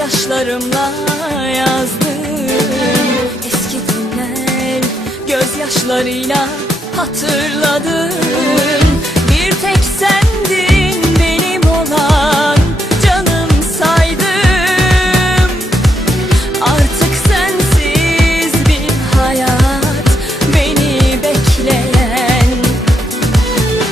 gözyaşlarımla yazdım. Eski günler gözyaşlarıyla hatırladım. Bir tek sen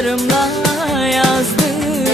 Yazılarımla yazdım.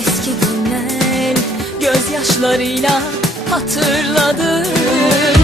Eski günler Gözyaşlarıyla hatırladım.